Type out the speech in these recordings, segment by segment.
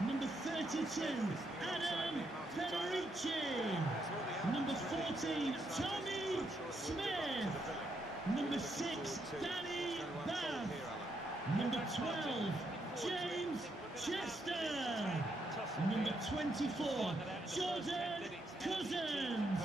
Number 32, Adam Federici. Number 14, Tommy Smith. Number 6, Danny Batth. Number 12, James Chester. Number 24, Jordan Cousins.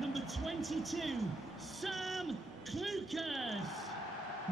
Number 22, Sam Clucas.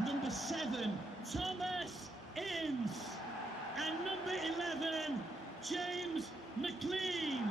Number 7, Thomas Ince. And number 11, James McClean.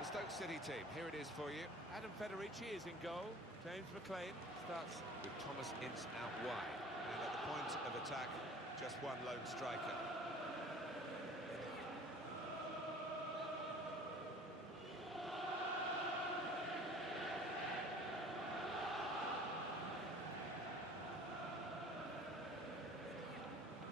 The Stoke City team, here it is for you. Adam Federici is in goal. James McClean starts with Thomas Ince out wide. And at the point of attack, just one lone striker.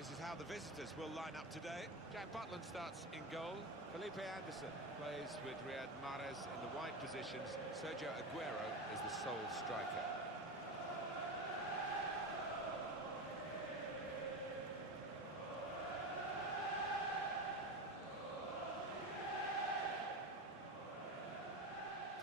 This is how the visitors will line up today. Jack Butland starts in goal. Felipe Anderson plays with Riyad Mahrez in the wide positions. Sergio Aguero is the sole striker.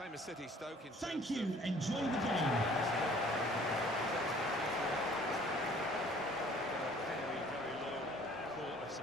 Famous city, Stoke. In Thank you. Enjoy the game. very, very loyal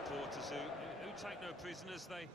court of supporters who, who take no prisoners. They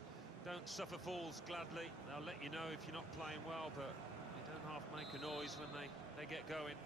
don't suffer falls gladly. They'll let you know if you're not playing well, but they don't half make a noise when they, they get going.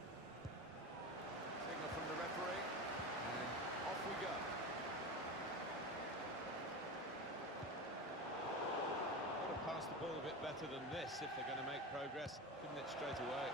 Signal from the referee. And off we go. Got to pass the ball a bit better than this if they're going to make progress. Couldn't it straight away?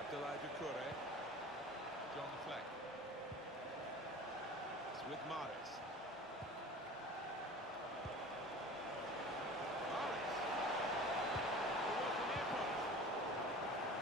Abdoulaye Doucouré. John Fleck. With post.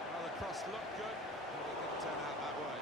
Well, the cross looked good, but it didn't turn out that way.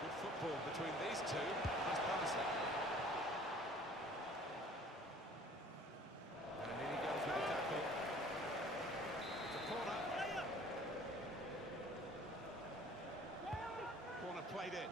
Good football between these two. Nice passing. And in he goes with the tackle. It's a corner. Corner played in.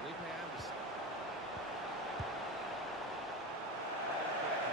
Felipe Anderson.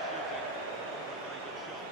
Shooting. A very good shot.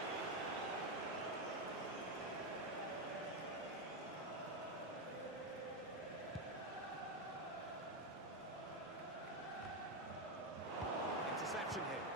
Interception here.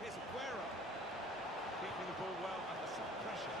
Here's Aguero. Keeping the ball well under some pressure.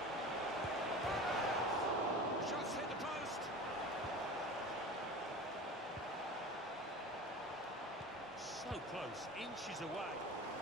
Shots hit the post. So close, inches away.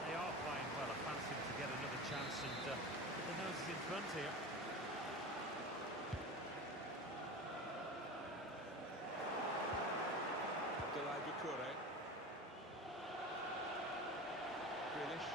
They are playing well. I fancy to get another chance and uh, the noses in front here. Abdoulaye Doucouré. Grealish.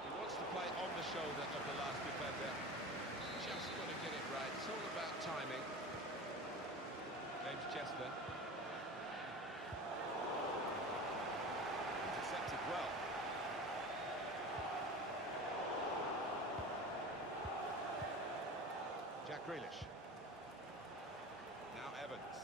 He wants to play on the shoulder of the last defender. Just got to get it right. It's all about timing. James Chester. Intercepted well. Jack Grealish. Now Evans.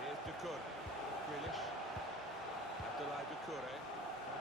Here's Doucouré. Grealish. Abdoulaye Doucouré.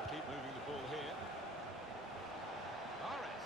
Keep moving the ball here. Mahrez.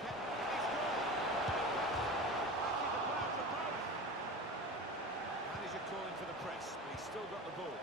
Kept in his goal. Lucky to put out the post. Manager calling for the press, but he's still got the ball.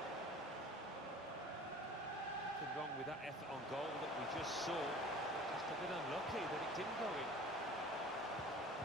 Wrong with that effort on goal that we just saw. Just a bit unlucky that it didn't go in.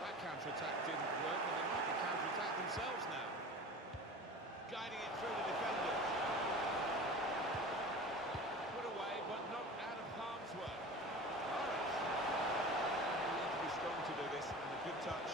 That counter-attack didn't work, and they might be counter-attack themselves now. Guiding it through the defenders. Put away, but not out of harm's way. Mahrez. He needs to be strong to do this, and a good touch.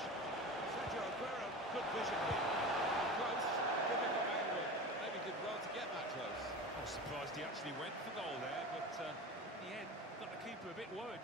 Sergio Aguero, good vision here. Close, difficult did well to get that close. I was surprised he actually went for goal there, but uh, in the end, got the keeper a bit worried.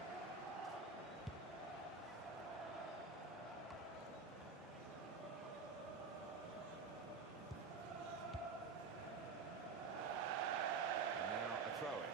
Now a throw in.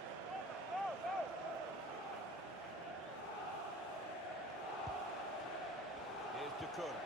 Here's Doucouré.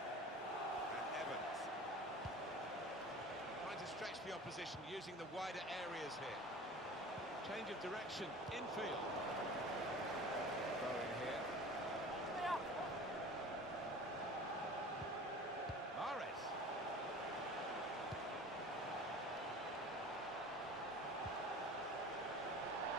And Evans. Trying to stretch the opposition using the wider areas here. Change of direction, infield. Throw in here. Mahrez.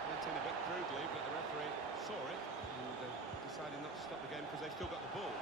Went in a bit crudely, but the referee saw it and uh, decided not to stop the game because they've still got the ball.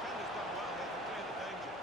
Defender's done well here to clear the danger.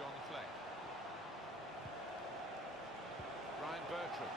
John Fleck. Bertrand.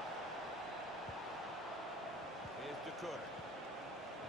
Here's Doucouré.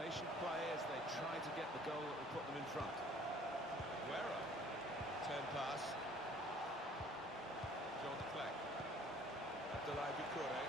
Patient play as they try to get the goal that will put them in front. Guerra. Turn pass. John Fleck. Abdoulaye Doucouré.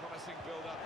Promising build-up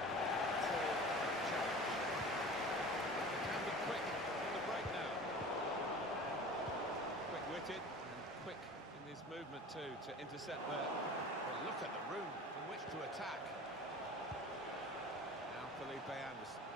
challenge and quick in his movement too to intercept there. Well, look at the room from which to attack. Now Felipe Anderson.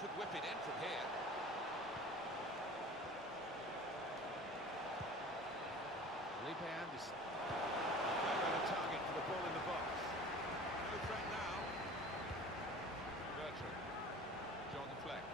Could whip it in from here. Felipe Anderson. Clever on a target for the ball in the box. No threat now. Bertrand. John Fleck.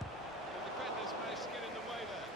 The defenders may get in the way there.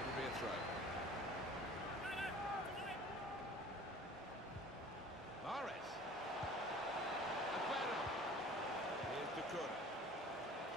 It'll be a throw. Mahrez. Aguero. Here's Doucouré.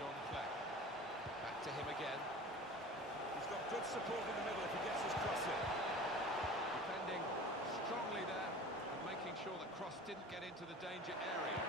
John Fleck. Back to him again. He's got good support in the middle if he gets his cross in. Defending strongly there and making sure the cross didn't get into the danger area.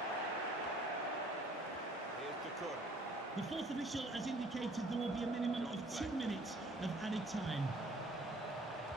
Here's Doucouré. The fourth official has indicated there will be a minimum of two minutes of added time.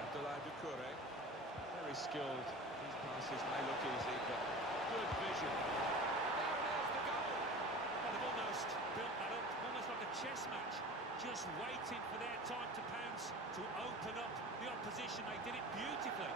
Abdoulaye Doucouré. Eh? Very skilled. These passes may look easy, but good vision. There it is, the goal! Well, they've almost built that up, almost like a chess match, just waiting for their time to pounce, to open up the opposition. They did it beautifully.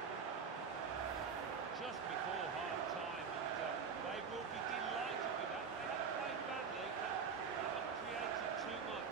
Just before half-time, and uh, they will be delighted with that. They haven't played badly, but they haven't created too much.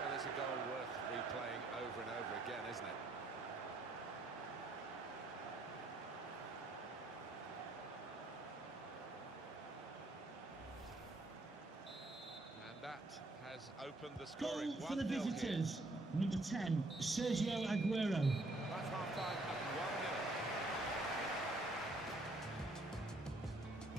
Well, it's a goal worth replaying over and over again, isn't it? And that has opened the scoring. Goal for the visitors. Number 10, Sergio Aguero.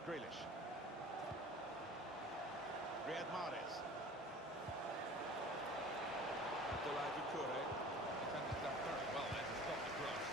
Jack Grealish. Riyad Mahrez. Abdoulaye Doucouré. Defenders done very well there to stop the cross.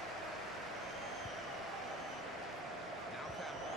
Now Campbell.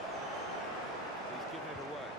He's given it away.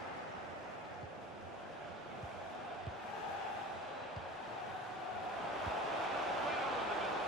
Well in the middle.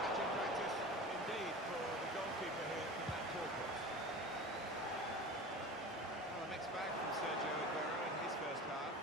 Catching practice indeed for the goalkeeper here from that poor cross. Well, a mixed bag from Sergio Aguero in his first half.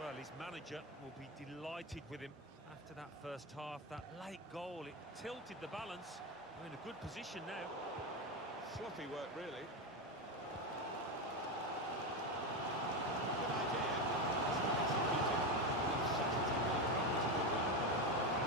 Well, his manager will be delighted with him after that first half. That late goal, it tilted the balance. They're in a good position now. Sloppy work, really. Good idea. Executed with such a technical promise, good one.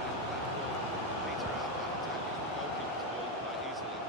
And that will peter out that attack if the goalkeeper's ball quite easily.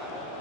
Carroll.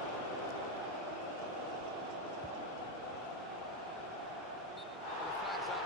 Well, the flag's up.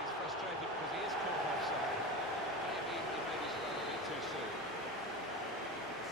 He's frustrated because he is caught offside. Maybe he made his run a bit too soon.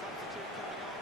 Substitute coming on.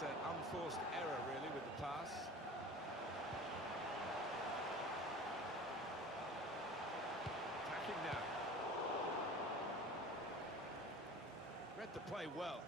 It's an unforced error, really, with the pass. Attacking now. Read the play well.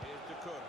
Here's Doucouré.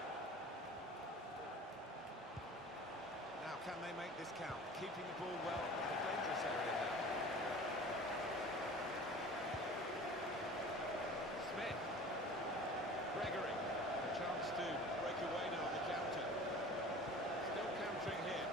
Now, can they make this count? Keeping the ball well in a dangerous area now. Smith. Gregory. A chance to break away now on the counter. Still countering here.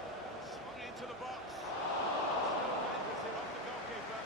Swung into the box. Still dangerous here off the goalkeeper.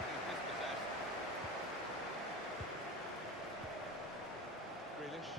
He's dispossessed. Grealish.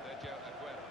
Sergio Aguero.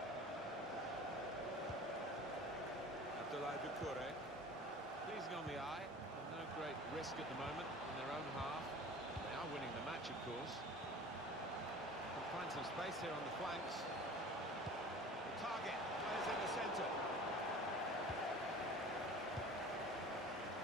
Abdoulaye Doucouré. Pleasing on the eye, and no great risk at the moment in their own half. They are winning the match, of course. Can find some space here on the flanks. The target plays in the centre.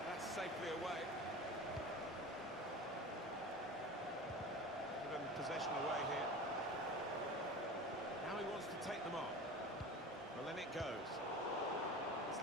That's safely away. Given possession away here. Now he wants to take them on. Well, then it goes.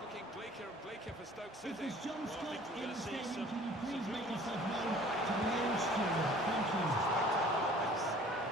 Looking bleaker and bleaker for Stoke If City. there's John oh, Well, Scott in the stadium, can you please make yourself known to the lounge steward? Thank you.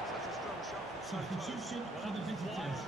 Such a strong shot from. Substitution for the visitors.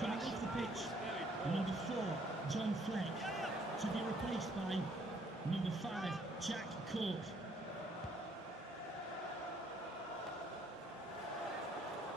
Coming off the pitch, number four, John Fleck, to be replaced by number five, Jack Cork.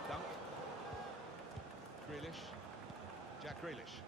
Dunk. Grealish. Jack Grealish.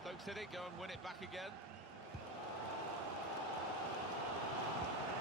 Stoke City go and win it back again.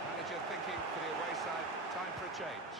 Manager thinking for the away side, time for a change.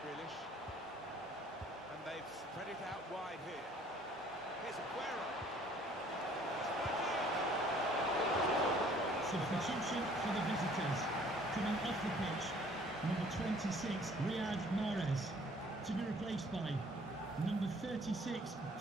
Grealish. And they've spread it out wide here. Here's Aguero. Substitution for the visitors. Coming off the pitch, number 26, Riyad Mahrez, to be replaced by number 36,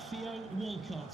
Theo Walcott.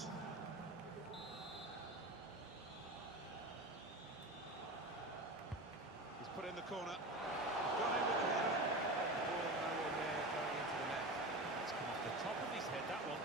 He's put in the corner. Gone in with the header. Ball nowhere near going into the net. It's come off the top of his head, that one.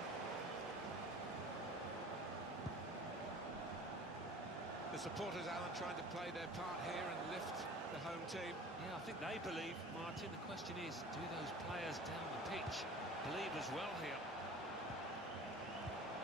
The supporters, Alan, trying to play their part here and lift the home team. Yeah, I think they believe, Martin. The question is, do those players down the pitch believe as well here?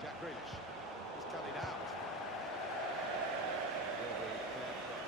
Jack Grealish. He's cut it out. Will be cleared from.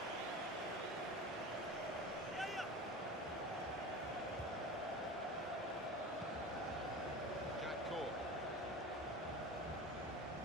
Jack Cork.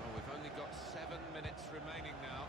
Well, we've only got seven minutes remaining now.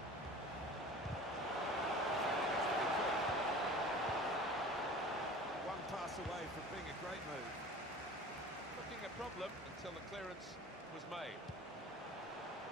One pass away from being a great move. Looking a problem until the clearance was made.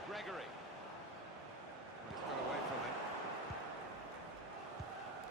Gregory. Well, he's got away from it.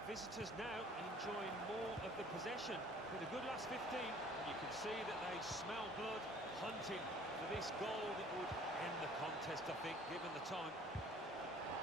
Visitors now enjoying more of the possession with a good last 15. And you can see that they smell blood, hunting for this goal that would end the contest, I think, given the time.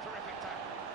Terrific tackle.